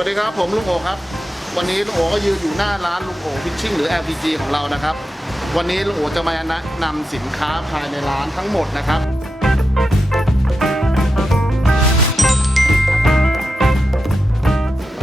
วัสดีครับผมลุงโอครับ วันนี้ลุงโอก็ยืนอยู่หน้าร้านลุงโอฟิชชิ่งหรือ LPG ของเรานะครับ วันนี้ลุงโอจะมาแนะนำสินค้าภายในร้านทั้งหมดนะครับ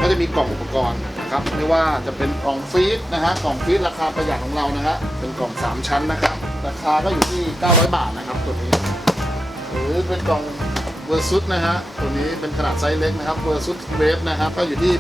ก็จะมีกล่องอุปกรณ์นะครับไม่ว่าจะเป็นกล่องฟีดนะฮะกล่องฟีดราคาประหยัดของเรานะฮะเป็นกล่อง 3 ชั้นนะครับ ราคาก็อยู่ที่ 900 บาทนะครับตัวนี้ หรือเป็นกล่อง เวอร์ซุสนะฮะ ตัวนี้เป็นขนาดไซส์เล็กนะครับเวอร์ซุสเวฟนะครับ ก็อยู่ที่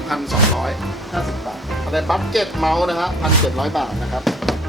1,250 บาทอะไรบัฟเก็ตเมาส์นะฮะ1,700 บาทนะครับ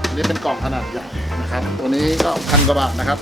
อันนี้เป็นกล่องขนาดใหญ่นะครับ ตัวนี้ก็พันกว่าบาทนะครับ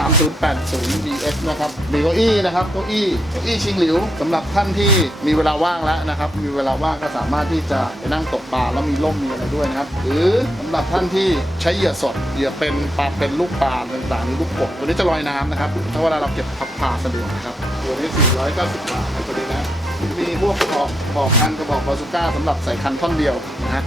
3080 BX นะครับมีเก้าอี้นะครับเก้าอี้เก้าอี้ชิงหลิวสำหรับท่านที่มีเวลาว่างแล้วนะครับ มีเวลาว่างก็สามารถที่จะไปนั่งตกปลาแล้วมีร่มมีอะไรด้วยนะครับ หรือสำหรับท่านที่ใช้เหยื่อสดเหยื่อเป็นปลาเป็นลูกปลาต่างๆหรือลูกกบตัวนี้จะลอยน้ำนะครับถ้าเวลาเราเก็บพับปลาสะดวกนะครับตัวนี้ 490 บาทนะตัวนี้นะ มีพวกกระบอกกระบอกคันกระบอกบาซูก้าสำหรับใส่คันท่อนเดียวนะฮะ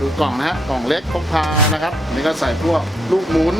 ดูกล่องนะฮะกล่องเล็กพกพานะครับนนี้ก็ใส่พวกลูกหมุน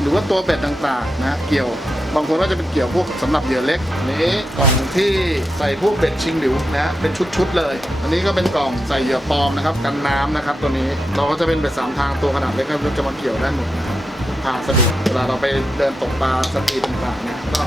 หรือว่าตัวเบ็ดต่างๆนะฮะเกี่ยวบางคนก็จะเป็นเกี่ยวพวกสำหรับเหยื่อเล็กนี้กล่องที่ใส่พวกเบ็ดชิงหลิวนะฮะเป็นชุดๆเลย อันนี้ก็เป็นกล่องใส่เหยื่อปลอมนะครับกันน้ำนะครับตัวนี้เราก็จะเป็นเบ็ดสามทางตัวขนาดเล็กก็จะมาเกี่ยวได้หมดนะครับ พาสะดวกเวลาเราไปเดินตกปลาสตรีทต่างๆเนี่ยก็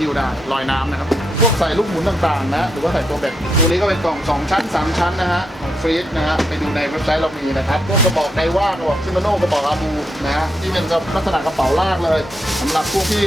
ยิ้วได้ลอยน้ำนะครับ พวกใส่ลูกหมุนต่างๆนะ หรือว่าใส่ตัวเบ็ดตัวนี้ก็เป็นกล่องสองชั้นสามชั้นนะฮะของฟรีดนะฮะไปดูในเว็บไซต์เรามีนะครับพวกกระบอกไดว่ากระบอกชิมาโน่กระบอกอาบูนะฮะที่เป็นลักษณะกระเป๋าลากเลยสำหรับพวกที่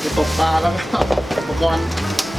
ไปตกปลาแล้วก็อุปกรณ์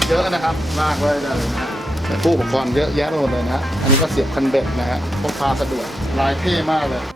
เยอะนะครับมากเลยนะฮะแต่ผู้อุปกรณ์เยอะแยะไปหมดเลยนะฮะอันนี้ก็เสียบคันเบ็ดนะฮะพกพาสะดวกลายเท่มากเลย